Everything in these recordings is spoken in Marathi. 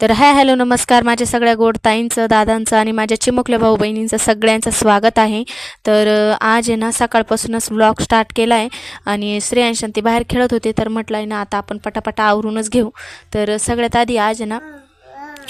तर हाय हॅलो नमस्कार. माझ्या सगळ्या गोड ताईंचं दादांचं आणि माझ्या चिमुकल्या भाऊ बहिणींचं सगळ्यांचं स्वागत आहे. तर आज आहे ना सकाळपासूनच व्लॉग स्टार्ट केला आहे आणि श्रेयांश आणि बाहेर खेळत होते. तर म्हटलं आहे ना आता आपण पटापटा आवरूनच घेऊ. तर सगळ्यात आधी आज आहे ना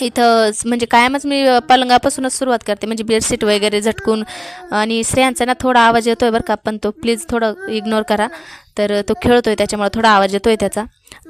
इथं म्हणजे कायमच मी पलंगापासूनच सुरुवात करते. म्हणजे बेडशीट वगैरे झटकून आणि श्रेयांचा ना थोडा आवाज येतोय बरं का पण तो प्लीज थोडं इग्नोर करा. तर तो खेळतोय त्याच्यामुळे थोडा आवाज येतोय त्याचा.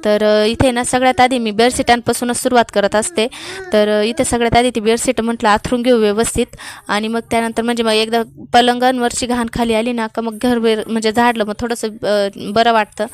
तर इथे ना सगळ्यात आधी मी बेडशीटांपासूनच सुरुवात करत असते. तर इथे सगळ्यात आधी ती बेडशीट म्हटलं आथरून घेऊ व्यवस्थित. आणि मग त्यानंतर म्हणजे मग एकदा पलंगांवरची घाण खाली आली ना का मग घर म्हणजे झाडलं मग थोडंसं बरं वाटतं.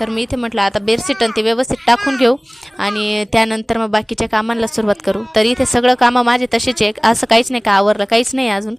तर मी इथे म्हटलं आता बेडशीट आणि ते व्यवस्थित टाकून घेऊ आणि त्यानंतर मग बाकीच्या कामांना सुरुवात करू. तर इथे सगळं कामं माझे तसेच आहे. असं काहीच नाही का आवरलं काहीच नाही अजून.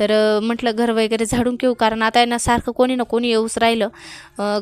तर म्हटलं घर वगैरे झाडून घेऊ. कारण आता ना सारखं कोणी ना कोणी येऊच राहिलं.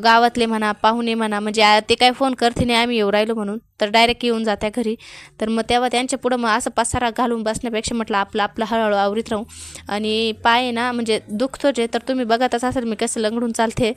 गावातले म्हणा पाहुणे म्हणा म्हणजे ते काय फोन करते नाही आम्ही येऊ राहिलो म्हणून. तर डायरेक्ट येऊन जात्या घरी. तर मग तेव्हा त्यांच्या पुढं मग असं पसारा घालून बसण्यापेक्षा म्हटलं आपलं आपलं हळूहळू आवरीत राहू. आणि पाय आहे ना म्हणजे दुखतो जे तर तुम्ही बघतच असाल मी कसं लंगडून चालते.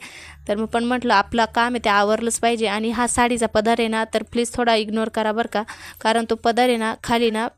तर मग पण म्हटलं आपलं काम आहे ते आवरलंच पाहिजे. आणि हा साडीचा पदर आहे ना तर प्लीज थोडा इग्नोर करा बरं का. कारण तो पदर आहे ना खाली ना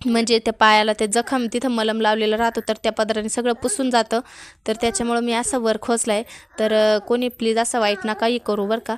म्हणजे त्या पायाला ते जखम तिथं मलम लावलेलं राहतो तर त्या पदराने सगळं पुसून जातं. तर त्याच्यामुळं मी असं वर खोचलं आहे तर कोणी प्लीज असं वाईट नकाही करू बरं का.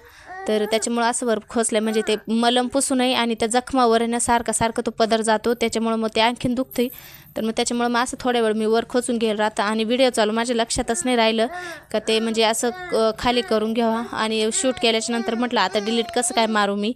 तर त्याच्यामुळं असं वर खोचलं आहे म्हणजे ते मलम पुसू नये आणि त्या जखमावर ना सारखा सारखा तो पदर जातो. त्याच्यामुळं मग ते आणखीन दुखतंय. तर मग त्याच्यामुळं मग असं थोड्या वेळ मी वर खोचून घेईल राहतं. आणि व्हिडिओ चालू माझ्या लक्षातच नाही राहिलं का ते म्हणजे असं खाली करून घ्यावा. आणि शूट केल्याच्यानंतर म्हटलं आता डिलीट कसं काय मारू मी?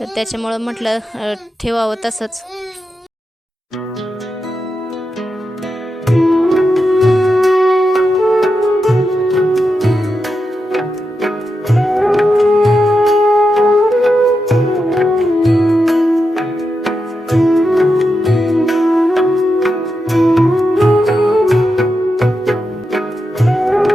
तर त्याच्यामुळं म्हटलं ठेवावं तसंच.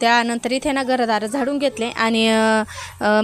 त्यानंतर इथे ना घरदार झाडून घेतले आणि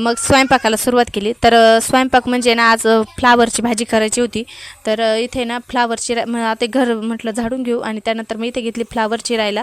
मग स्वयंपाकाला सुरुवात केली. तर स्वयंपाक म्हणजे ना आज फ्लावरची भाजी करायची होती. तर इथे ना फ्लावरची आता घर म्हटलं झाडून घेऊ आणि त्यानंतर मी इथे घेतली फ्लावर चिरायला.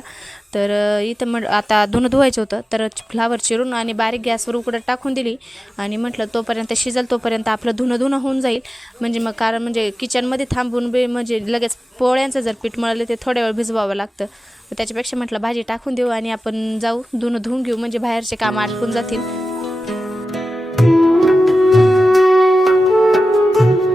तर इथं म्हण आता धुणं धुवायचं होतं. तर फ्लावर चिरून आणि बारीक गॅसवर उकडं टाकून दिली आणि म्हटलं तोपर्यंत शिजल तोपर्यंत आपलं धुणं धुणं होऊन जाईल. म्हणजे मग कारण म्हणजे किचनमध्ये थांबून बी म्हणजे लगेच पोळ्यांचं जर पीठ मळलं ते थोड्या वेळ भिजवावं लागतं. त्याच्यापेक्षा म्हटलं भाजी टाकून देऊ आणि आपण जाऊ धुणं धुवून घेऊ. म्हणजे बाहेरचे काम आटकून जातील.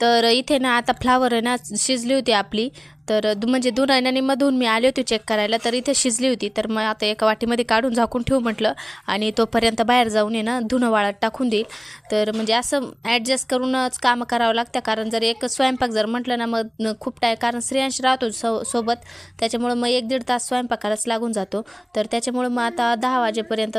तर इथे ना आता फ्लावर आहे ना शिजली होती आपली. तर दु- म्हणजे दोन महिन्यांनी मधून मी आले होते चेक करायला तर इथे शिजली होती. तर मग आता एका वाटीमध्ये काढून झाकून ठेवू म्हटलं आणि तोपर्यंत बाहेर जाऊन ये ना धुणं वाळत टाकून देईल. तर म्हणजे असं ॲडजस्ट करूनच कामं करावं लागतं कारण जर एक स्वयंपाक जर म्हटलं ना मग खूप टाय कारण स्त्रियांशी राहतो सो सोबत त्याच्यामुळं मग एक दीड तास स्वयंपाकालाच लागून जातो. तर त्याच्यामुळं मग आता दहा वाजेपर्यंत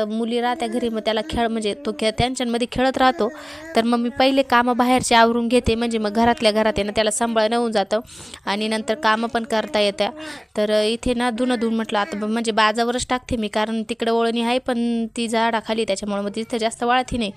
मुली राहत्या घरी मग त्याला खेळ म्हणजे तो खेळ त्यांच्यामध्ये खेळत राहतो. तर मग मी पहिले कामं बाहेरचे आवरून घेते म्हणजे मग घरातल्या घरात येणं त्याला सांभाळणं होऊन जातं. आणि नंतर काम पण करता येत्या. तर इथे ना धुणं धुवून म्हटलं आता म्हणजे बाजावरच टाकते मी कारण तिकडं ओळणी आहे पण ती झाडाखाली त्याच्यामुळे मग तिथं जास्त वाळती नाही.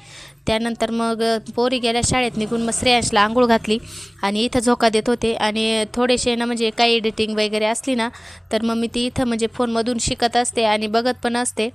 त्यानंतर मग पोरी गेल्या शाळेत निघून मग श्रेयांशला आंघोळ घातली आणि इथं झोका देत होते. आणि थोडेसे ना म्हणजे काही एडिटिंग वगैरे असली ना तर मग मी ती इथं म्हणजे फोनमधून शिकत असते आणि बघत पण असते.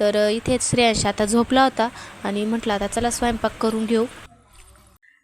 तर इथेच श्रेयांश आता झोपला होता आणि म्हटलं आता चला स्वयंपाक करून घेऊ.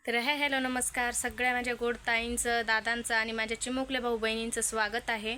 तर हे हॅलो नमस्कार. सगळ्या माझ्या गोड ताईंचं दादांचं आणि माझ्या चिमुकल्या भाऊ बहिणींचं स्वागत आहे.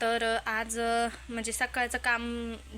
तर आज म्हणजे सकाळचं काम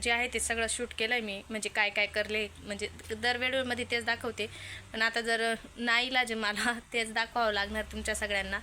जे आहे ते सगळं शूट केलं आहे मी. म्हणजे काय काय करले म्हणजे दर व्हिडिओमध्ये तेच दाखवते. पण आता जर नाईला जे मला तेच दाखवावं लागणार तुमच्या सगळ्यांना.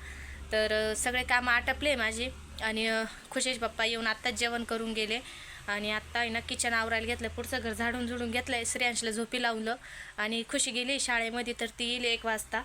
तर सगळे कामं आटपले माझी. आणि खुशेश खुशीश पप्पा येऊन आत्ताच जेवण करून गेले. आणि आत्ता आहे ना किचन आवरायला घेतलं पुढचं घर झाडून झुडून घेतलं आहे श्रेयांशला झोपी लावलं. आणि खुशी गेली शाळेमध्ये तर ती येईल एक वाजता.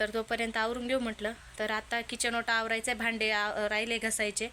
तर तोपर्यंत आवरून घेऊ म्हटलं. तर आता किचन ओटा आवरायचं आहे भांडे राहिले घसायचे.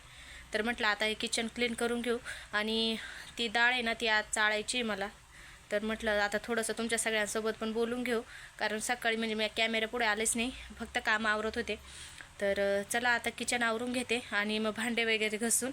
तर म्हटलं आता हे किचन क्लीन करून घेऊ. आणि ती डाळ आहे ना ती आज चाळायची आहे मला. तर म्हटलं आता थोडंसं तुमच्या सगळ्यांसोबत पण बोलून घेऊ. कारण सकाळी म्हणजे मी कॅमेरा पुढे आलेच नाही फक्त काम आवरत होते. तर चला आता किचन आवरून घेते आणि मग भांडे वगैरे घसून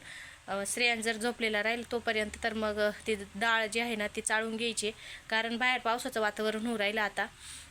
श्रेयान जर झोपलेला राहील तोपर्यंत तर मग ती डाळ जी आहे ना ती चाळून घ्यायची. कारण बाहेर पावसाचं वातावरण होऊ राहिलं आता.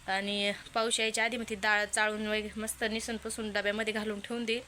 आणि पाऊस यायच्या आधी मग ती डाळ चाळून वगैरे मस्त निसून पुसून डब्यामध्ये घालून ठेवून देईल.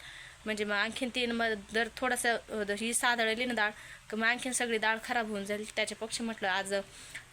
म्हणजे मग आणखीन तीन मग जर थोडंसं ही सादळली ना डाळ तर मग आणखीन सगळी डाळ खराब होऊन जाईल. त्याच्यापेक्षा म्हटलं आज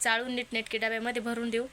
चाळून नीटनेटकी डब्यामध्ये भरून देऊ.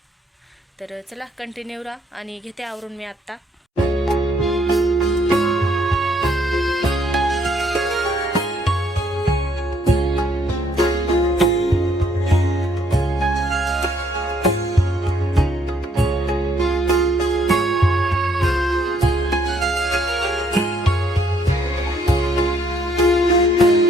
तर चला कंटिन्यू राहा आणि घेते आवरून मी आत्ता.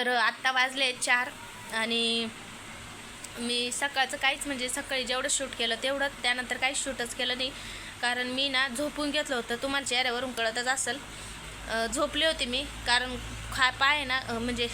तर आत्ता वाजले चार आणि मी सकाळचं काहीच म्हणजे सकाळी जेवढं शूट केलं तेवढं त्यानंतर काहीच शूटच केलं नाही. कारण मी ना झोपून घेतलं होतं. तुम्हाला चेहऱ्यावरून कळतच असेल. झोपले होते मी. कारण खा पाय ना म्हणजे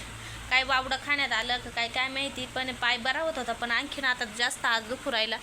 काय वावडं खाण्यात आलं का काय काय माहिती. पण पाय बरा होत होता. पण आणखीन आता जास्त आज दुखू राहिला.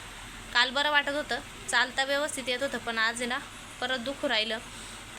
काल बरं वाटत होतं. चालता व्यवस्थित येत होतं. पण आज आहे ना परत दुखू राहिलं.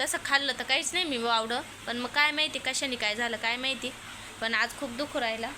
तसं खाल्लं तर काहीच नाही मी वावडं. पण मग काय माहिती कशाने काय झालं काय माहिती. पण आज खूप दुखू राहिला.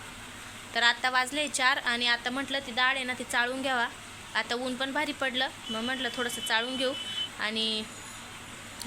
तर आत्ता वाजले चार आणि आता म्हटलं ती डाळ आहे ना ती चाळून घ्यावा. आता ऊन पण भारी पडलं मग म्हटलं थोडंसं चाळून घेऊ आणि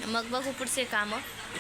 मग बघू पुढचे कामं.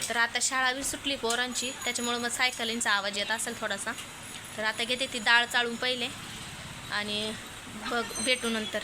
तर आता शाळा बी सुटली पोरांची त्याच्यामुळं मग सायकलींचा आवाज येत असेल थोडासा. तर आता घेते ती डाळ चाळून पहिले आणि बघ भेटू नंतर.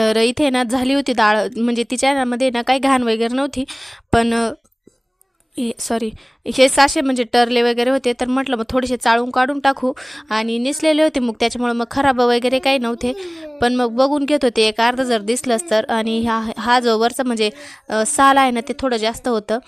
तर इथे ना झाली होती डाळ म्हणजे तिच्यामध्ये ना काही घाण वगैरे नव्हती पण हे सॉरी हे साशे म्हणजे टरले वगैरे होते तर म्हटलं मग थोडेसे चाळून काढून टाकू आणि निसलेले होते मग त्याच्यामुळे मग खराब वगैरे काही नव्हते. पण मग बघून घेत होते एक अर्ध जर दिसलंच तर आणि हा हा जो वरचा म्हणजे साल आहे ना ते थोडं जास्त होतं.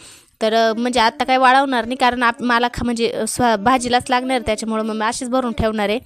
तर म्हणजे आत्ता काही वाळवणार नाही कारण आप मला खा म्हणजे स्वा स्व भाजीलाच लागणार त्याच्यामुळं मग मी अशीच भरून ठेवणार आहे.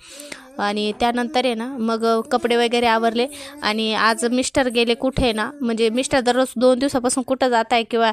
आणि त्यानंतर आहे ना मग कपडे वगैरे आवरले आणि आज मिस्टर गेले कुठे ना म्हणजे मिस्टर दररोज दोन दिवसापासून कुठं जात आहे किंवा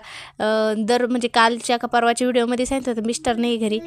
दर म्हणजे कालच्या का परवाच्या व्हिडिओमध्ये सांगितलं होतं मिस्टर नाही घरी.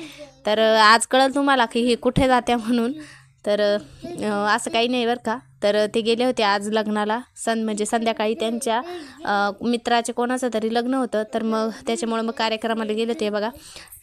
तर आज कळलं तुम्हाला की हे कुठे जात्या म्हणून. तर असं काही नाही बरं का. तर ते गेले होते आज लग्नाला. सं म्हणजे संध्याकाळी त्यांच्या मित्राचे कोणाचं तरी लग्न होतं. तर मग त्याच्यामुळं मग कार्यक्रमाला गेले होते बघा.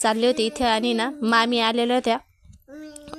चालले होते इथे आणि ना मामी आलेल्या होत्या.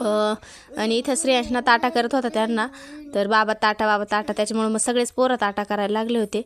आणि इथं श्रेयांशना ताटा करत होता त्यांना. तर बाबा ताटा बाबा ताटा त्याच्यामुळे मग सगळेच पोरं ताटा करायला लागले होते.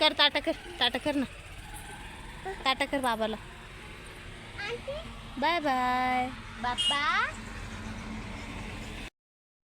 कर ताटा कर ताटा कर ना. ताटा कर बाबाला. Bye bye. बाप्पा?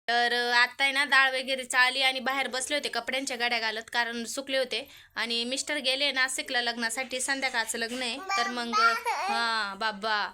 तर आता आहे ना डाळ वगैरे चाली आणि बाहेर बसले होते कपड्यांच्या गाड्या घालत कारण सुकले होते. आणि मिस्टर गेले नाशिकला लग्नासाठी संध्याकाळचं लग्न आहे. तर मग हां बाबा.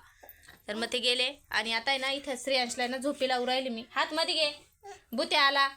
तर मग ते गेले. आणि आता आहे ना इथं श्रेयांशला ना झोपी उरायली राहिली मी. हात मध्ये घे. बुते आला.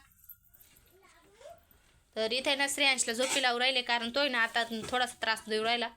तर इथे ना श्रेयांशला झोपी उरायले राहिले कारण तोय ना आता थोडासा त्रास देऊ राहिला.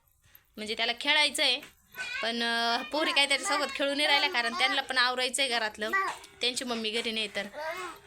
म्हणजे त्याला खेळायचं आहे पण पोरी काय त्याच्यासोबत खेळून राहिल्या कारण त्यांना पण आवरायचं आहे घरातलं. त्यांची मम्मी घरी नाही तर.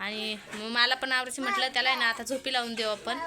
आणि मग मला पण आवरायचं म्हटलं त्याला आहे ना आता झोपी लावून देऊ आपण.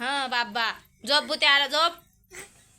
हां बाबा. झोप बुते आला झोप.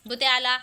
बुते आला.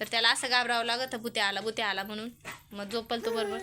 तर त्याला असं घाबरावं लागत बुते आला बुते आला म्हणून. मग झोपल तो बरोबर.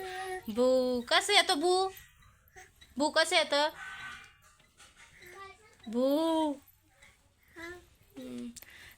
भू कसं येतो भू? भू कसं येतं? भू.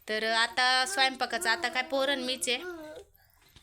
तर आता स्वयंपाकाचं आता काय पोरण मीच आहे.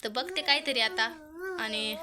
तर बघते काहीतरी आता. आणि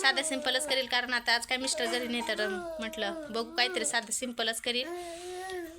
साधं सिंपलच करेल कारण आता आज काय मिस्टर घरी नाही तर म्हटलं बघू काहीतरी साधं सिंपलच करील.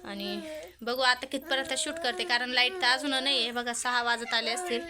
आणि बघू आता कितपर्यंत शूट करते कारण लाइट तर अजून नाही आहे. बघा सहा वाजत आले असतील.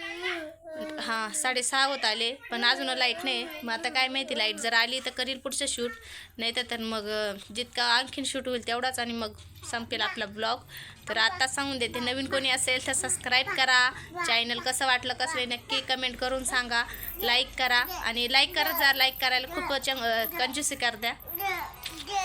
हां साडेसहा होत आले पण अजून लाइट नाही. मग आता काय माहिती लाइट जर आली तर करील पुढचं शूट नाही तर तर मग जितका आणखीन शूट होईल तेवढाच आणि मग संपेल आपला ब्लॉग तर आता सांगून देते नवीन कोणी असेल तर सबस्क्राईब करा. चॅनल कसं वाटलं कसं नाही नक्की कमेंट करून सांगा. लाईक करा आणि लाईक करत जा. लाईक करायला खूप चंग कंजूसी कर द्या.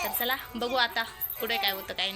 तर चला बघू आता पुढे काय होतं काय नाही.